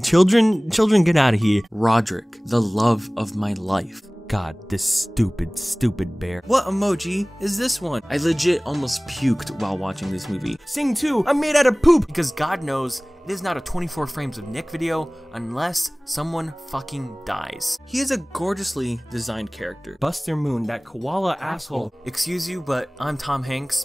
Children, children, get out of here. Rodrick, the love of my life. God, this stupid, stupid bear. What emoji is this one? I legit almost puked while watching this movie. Sing 2, I'm made out of poop. Because God knows it is not a 24 frames of Nick video unless someone fucking dies. He is a gorgeously designed character. Buster Moon, that koala asshole. Excuse you, but I'm Tom Hanks,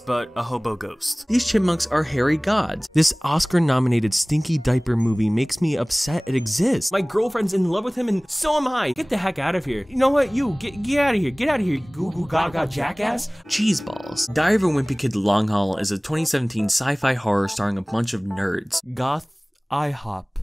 but a hobo ghost. These chipmunks are hairy gods. This Oscar nominated stinky diaper movie makes me upset it exists. My girlfriend's in love with him and so am I. Get the heck out of here. You know what? You, get, get out of here. Get out of here, goo goo gaga jackass. Cheese balls. Diary of a Wimpy Kid Long Haul is a 2017 sci-fi horror starring a bunch of nerds. Goth IHOP.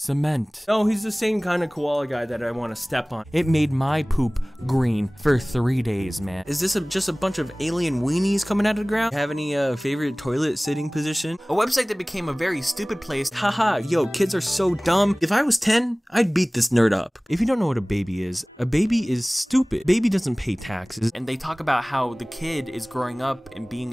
Cement. Oh, he's the same kind of koala guy that I want to step on. It made my poop green for three days, man. Is this a, just a bunch of alien weenies coming out of the ground? Have any uh, favorite toilet sitting position? A website that became a very stupid place. Haha, yo, kids are so dumb. If I was 10, I'd beat this nerd up. If you don't know what a baby is, a baby is stupid. Baby doesn't pay taxes. And they talk about how the kid is growing up and being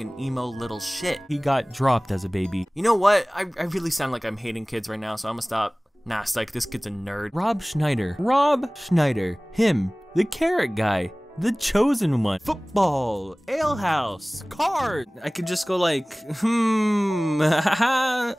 an emo little shit. He got dropped as a baby. You know what? I, I really sound like I'm hating kids right now, so I'm gonna stop. Nah, Psych, this kid's a nerd. Rob Schneider. Rob Schneider. Him. The carrot guy. The chosen one. Football. Alehouse. Cars. I could just go like, hmm, Yum!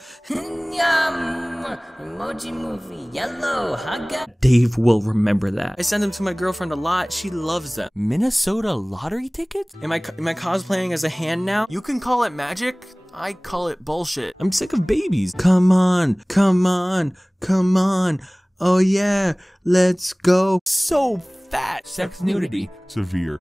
Emoji movie, yellow, haga. Dave will remember that. I send them to my girlfriend a lot. She loves them. Minnesota lottery tickets? Am I am I cosplaying as a hand now? You can call it magic. I call it bullshit. I'm sick of babies. Come on, come on, come on. Oh yeah, let's go. So fat. Sex nudity. Severe.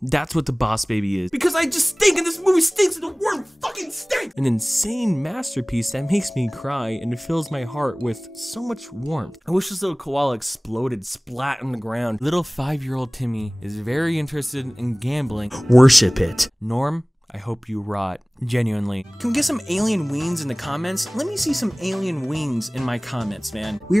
That's what the boss baby is. Because I just stink and this movie stinks and the world fucking stinks! An insane masterpiece that makes me cry and fills my heart with so much warmth. I wish this little koala exploded splat on the ground. Little five-year-old Timmy is very interested in gambling. Worship it. Norm, I hope you rot. Genuinely. Can we get some alien wings in the comments? Let me see some alien wings in my comments, man. We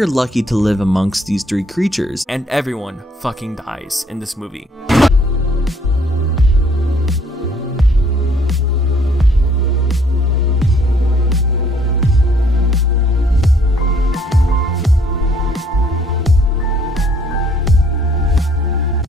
are lucky to live amongst these three creatures. And everyone fucking dies in this movie.